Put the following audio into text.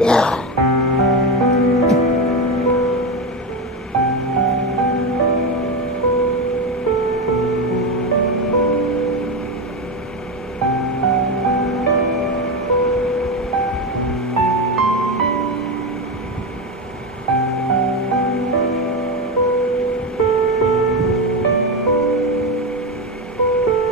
Yeah.